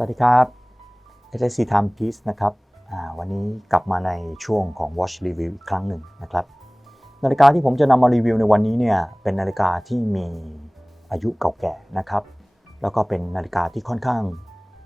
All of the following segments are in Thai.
สวัสดีครับ SSC Time Piece นะครับวันนี้กลับมาในช่วงของ Watch Review อีกครั้งหนึ่งนะครับ นาฬิกาที่ผมจะนำมารีวิวในวันนี้เนี่ยเป็นนาฬิกาที่มีอายุเก่าแก่นะครับ แล้วก็เป็นนาฬิกาที่ค่อนข้าง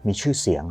มีชื่อเสียง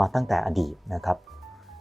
มาตั้งแต่อดีตนะครับ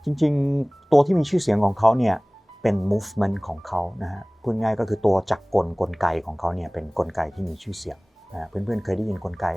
จริงๆตัวที่มีชื่อเสียงของเขาเนี่ยเป็น movement ของเขานะฮะพูดง่ายก็คือตัวจักรกลกลไกของเขาเนี่ยเป็นกลไกที่มีชื่อเสียงนะฮะเพื่อนๆเคยได้ยินกลไก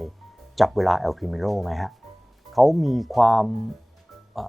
จับเวลา El Primero ไหมฮะ เขามีความ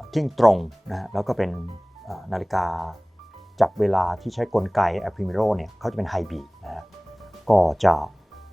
เที่ยงตรงนะฮะแล้วก็เป็นนาฬิกาจับเวลาที่ใช้กลไก El Primero เนี่ยเขาจะเป็นไฮบีนะฮะก็จะ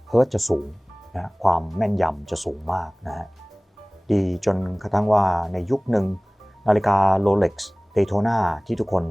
เฮิร์ตจะสูงนะฮะความแม่นยำจะสูงมากนะฮะดีจนกระทั่งว่าในยุคหนึ่งนาฬิกา Rolex Daytona ที่ทุกคน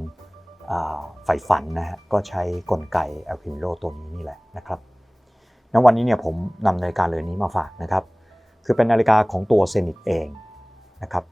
ใฝ่ฝันนะฮะก็ใช้กลไก El Primero ตัวนี้นี่แหละนะครับณวันนี้เนี่ยผมนำนาฬิกาเรือนนี้มาฝากนะครับ คือเป็นนาฬิกาของตัวเซนิตเองนะครับ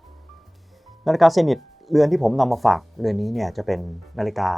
นาฬิกาเซนิตเรือนที่ผมนำมาฝากเรือนนี้เนี่ยจะเป็นนาฬิกา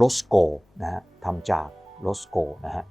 Rosco นะฮะทำจาก Rosco นะฮะ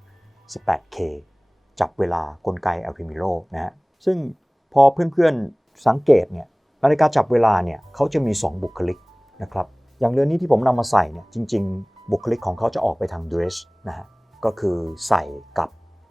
18K จับเวลากลไก El Primero นะฮะซึ่งพอเพื่อนๆสังเกตเนี่ยนาฬิกาจับเวลาเนี่ยเขาจะมี 2 บุคลิกนะครับอย่างเรือนนี้ที่ผมนำมาใส่เนี่ยจริง ๆ บุคลิกของเขาจะออกไปทางเดรสนะฮะก็คือใส่กับ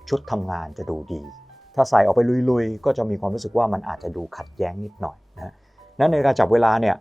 ชุดทำงานจะดูดี ถ้าใส่ออกไปลุยๆ ก็จะมีความรู้สึกว่ามันอาจจะดูขัดแย้งนิดหน่อยนะนั้นในการจับเวลาเนี่ย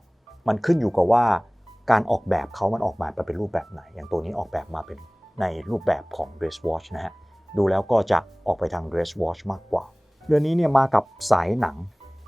มันขึ้นอยู่กับว่าการออกแบบเขามันออกมาเป็นรูปแบบไหน อย่างตัวนี้ออกแบบมาเป็นในรูปแบบของ dress watch นะฮะ ดูแล้วก็จะออกไปทาง dress watch มากกว่า เรือนนี้เนี่ยมากับสายหนัง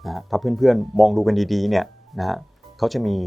นะฮะ ถ้าเพื่อนๆ มองดูกันดีๆ เนี่ยนะฮะเขาจะมี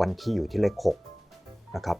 วันที่อยู่ที่เลข6นะครับ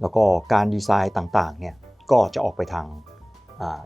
แล้วก็การดีไซน์ต่างๆ เนี่ยก็จะออกไปทาง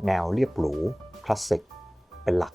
แนวเรียบหรู คลาสสิกเป็นหลัก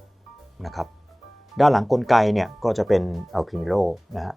นะครับ ด้านหลังกลไกเนี่ยก็จะเป็น a l p i m i r o นะฮะ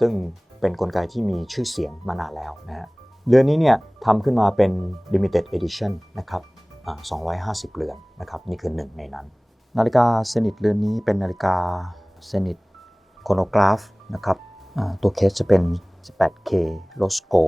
ซึ่งเป็นกลไกที่มีชื่อเสียงมานานแล้วนะฮะเรือนนี้เนี่ยทำขึ้นมาเป็น limited edition นะครับอ่า250 เรือนนะครับนี่คือหนึ่งในนั้น นาฬิกาเซนิตเรือนนี้เป็นนาฬิกาเซนิตโคโนกราฟนะครับตัวเคสจะเป็น 18K Rosco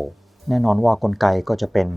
แน่นอนว่ากลไกก็จะเป็น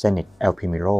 Zenit El Primero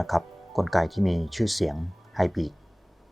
นะครับ กลไกที่มีชื่อเสียงไฮบีด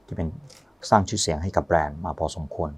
ที่เป็นสร้างชื่อเสียงให้กับแบรนด์มาพอสมควร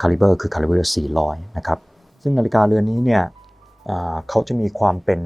คาลิเบอร์คือคาลิเบอร์400 นะครับ ซึ่งนาฬิกาเรือนนี้เนี่ยเขาจะมีความเป็น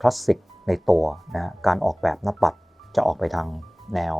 คลาสสิกในตัวนะการออกแบบหน้าปัดจะออกไปทางแนว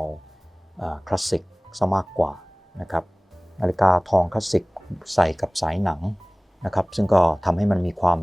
คลาสสิกซะมากกว่านะครับนาฬิกาทองคลาสสิกใส่กับสายหนังนะครับ ซึ่งก็ทำให้มันมีความ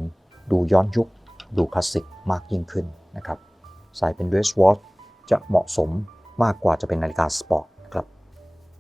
ดูย้อนยุค ดูคลาสสิกมากยิ่งขึ้นนะครับ ใส่เป็น dress watch จะเหมาะสมมากกว่าจะเป็นนาฬิกาสปอร์ตครับ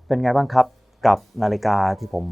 เป็นไงบ้างครับกับนาฬิกาที่ผม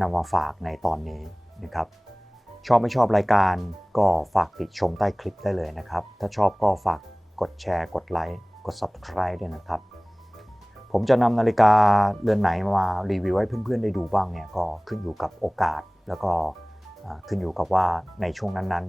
นำมาฝากในตอนนี้นะครับชอบไม่ชอบรายการก็ฝากติชมใต้คลิปได้เลยนะครับ ถ้าชอบก็ฝากกดแชร์กดไลค์กด subscribe ด้วยนะครับ ผมจะนำนาฬิกาเรือนไหนมารีวิวให้เพื่อนๆได้ดูบ้างเนี่ยก็ขึ้นอยู่กับโอกาส แล้วก็ขึ้นอยู่กับว่าในช่วงนั้น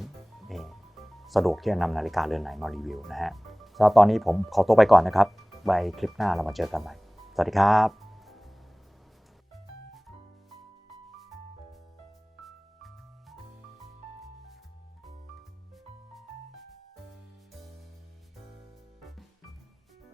ๆสะดวกที่จะนำนาฬิกาเรือนไหนมารีวิวนะฮะ สำหรับตอนนี้ผมขอตัวไปก่อนนะครับ ไว้คลิปหน้าเรามาเจอกันใหม่ สวัสดีครับ